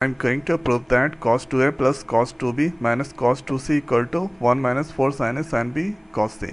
I'm going to prove that cos 2a plus cos 2b minus cos 2c equal to 1 minus 4 sin a sin b cos c.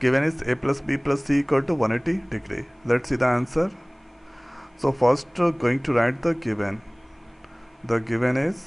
Given is a plus b plus c equal to 180 degree. Let's see the answer. So first uh, going to write the given. The given is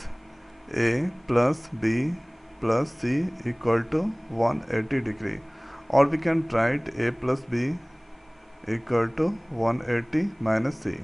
a plus b plus c equal to 180 degree or we can write a plus b equal to 180 minus c.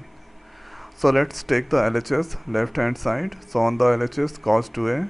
So let's take the LHS left hand side. So on the LHS cos 2a,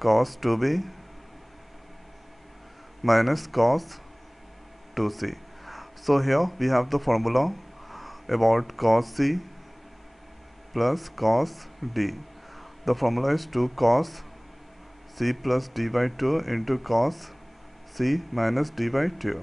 cos 2b minus cos 2c. So here we have the formula about cos c plus cos d. The formula is 2 cos c plus d by 2 into cos c minus d by 2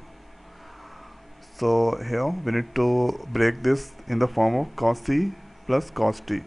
so here we need to break this in the form of cos c plus cos t.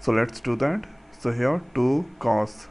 So let's do that. So here 2 cos.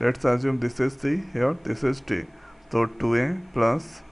Let's assume this is c here this is t. So 2a plus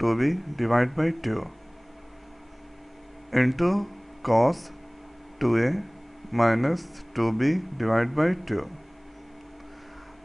2b divided by 2 into cos 2a minus 2b divided by 2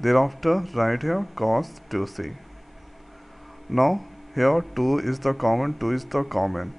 thereafter write here cos 2c now here 2 is the common 2 is the common.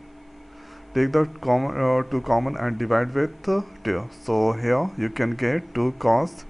Take the common uh, 2 common and divide with uh, 2 so here you can get 2 cos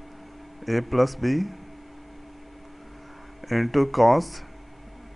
a plus b into cos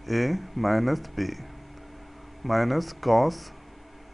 a minus b minus cos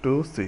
2c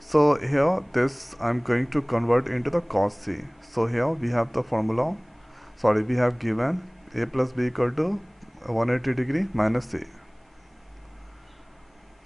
so here this I'm going to convert into the cos c. So here we have the formula. Sorry we have given a plus b equal to 180 degree minus c.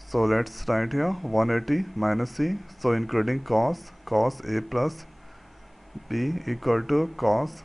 So let's write here 180 minus c. So including cos cos a plus b equal to cos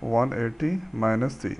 180 minus c.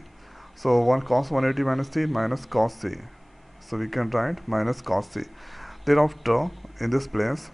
So 1 cos 180 minus c minus cos c. So we can write minus cos c. Thereafter in this place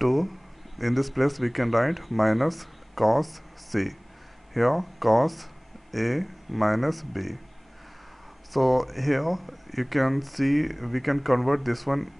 2 in this place we can write minus cos c. Here cos a minus b. So here you can see we can convert this one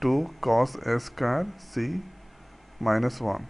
to cos a square c minus 1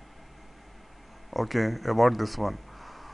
okay about this one.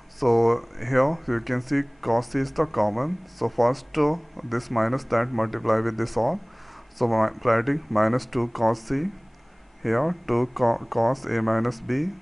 So here you can see cos c is the common. So first uh, this minus that multiply with this all. So writing minus 2 cos c. Here 2 co cos a minus b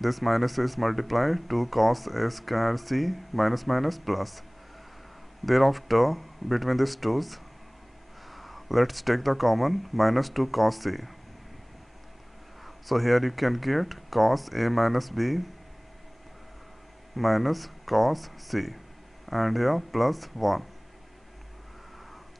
this minus is multiplied to cos a square c minus minus plus. Thereafter between these twos let's take the common minus 2 cos c so here you can get cos a minus b minus cos c and here plus 1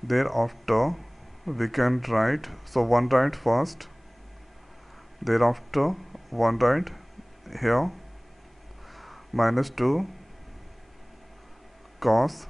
thereafter we can write so one write first. Thereafter one write here minus 2 cos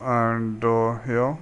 and uh, here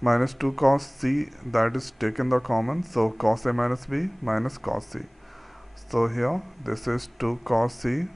minus 2 cos c that is taken the common so cos a minus b minus cos c. So here this is 2 cos c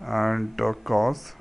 and uh, cos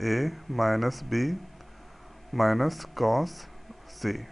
a minus b minus cos c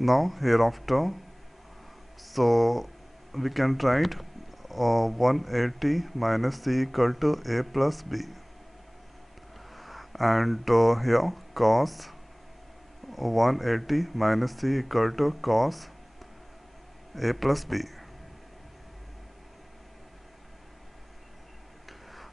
now hereafter. So we can write uh, 180 minus c equal to a plus b. And uh, here cos 180 minus c equal to cos a plus b.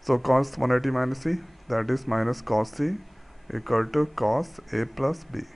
So cos 180 minus c that is minus cos c equal to cos a plus b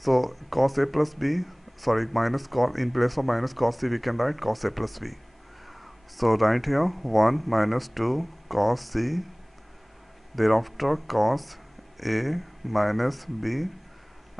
so cos a plus b, sorry, minus cos, in place of minus cos c, we can write cos a plus b. So write here 1 minus 2 cos c, thereafter cos a minus b,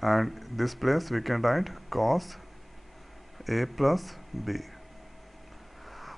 and this place we can write cos a plus b.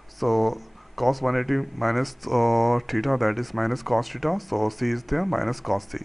So cos 180 minus uh, theta that is minus cos theta so c is there minus cos c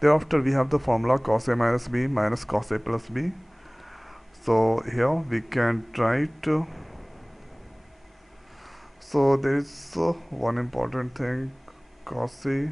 thereafter we have the formula cos a minus b minus cos a plus b. So here we can write uh, so there is uh, one important thing cos c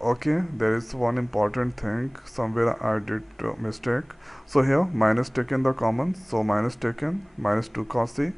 okay there is one important thing somewhere I did uh, mistake. So here minus taken the common so minus taken minus 2 cos c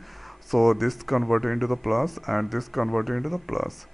so this converted into the plus and this converted into the plus.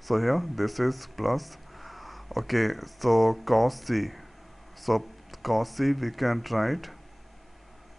So here this is plus. Okay so cos c. So cos c we can write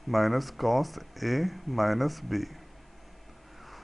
minus cos a minus b.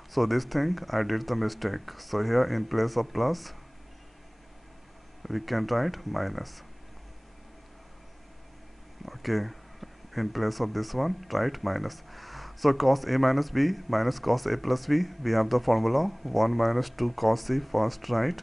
So this thing I did the mistake. So here in place of plus we can write minus. Okay in place of this one write minus so cos a minus b minus cos a plus b we have the formula. 1 minus 2 cos c first right?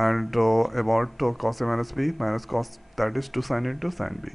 And uh, about uh, cos a minus b minus cos that is 2 sin into sin b.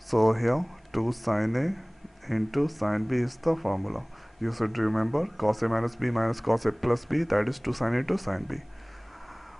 So here 2 sin a into sin b is the formula. You should remember cos a minus b minus cos a plus b that is 2 sin into sin b.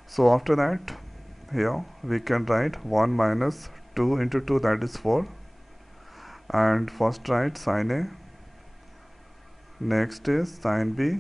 So after that here we can write 1 minus 2 into 2 that is 4 and first write sin A next is sin B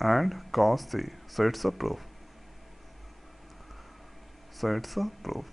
and cos C. So it's a proof. So it's a proof.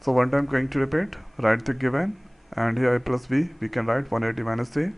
So one time going to repeat write the given and here a plus b we can write 180 minus c.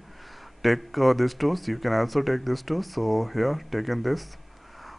Take uh, these two so you can also take these two. So here taken this.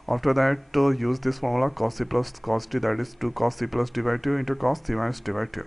After that uh, use this formula cos c plus cos t that is 2 cos c plus d by 2 into cos c minus d by 2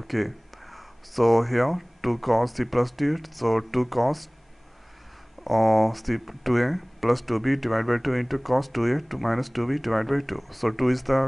okay so here 2 cos c plus d so 2 cos uh, c 2a plus 2b divided by 2 into cos 2a to minus 2b divided by 2 so 2 is the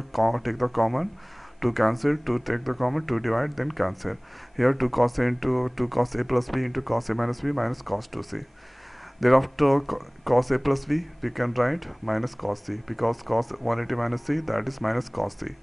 take the common 2 cancel 2 take the common 2 divide then cancel. Here 2 cos a into 2 cos a plus b into cos a minus b minus cos 2c Thereafter cos a plus b we can write minus cos c because cos 180 minus c that is minus cos c.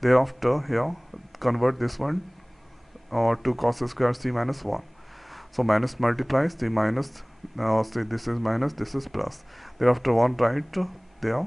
Thereafter here convert this one or uh, to cos square c minus 1. So minus multiplies the minus uh, see this is minus this is plus. Thereafter one right there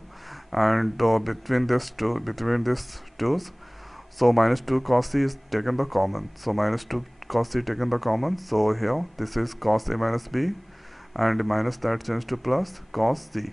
and uh, between this two between these twos so minus 2 cos c is taken the common so minus 2 cos c taken the common so here this is cos a minus b and minus that change to plus cos c.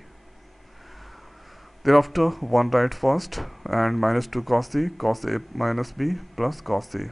Thereafter 1 write first and minus 2 cos c cos a minus b plus cos c.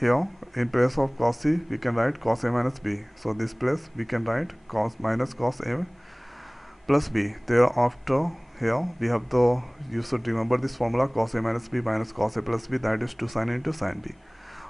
Here in place of cos c we can write cos a minus b. So this place we can write cos minus cos a plus b. Thereafter here we have the you should remember this formula cos a minus b minus cos a plus b that is 2 sin into sine b.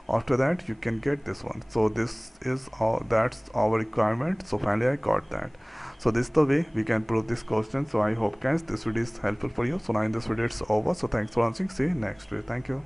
After that you can get this one. So this is our that's our requirement. So finally I got that. So this is the way we can prove this question. So I hope guys this video is helpful for you. So now in this video it's over. So thanks for watching. See you next video. Thank you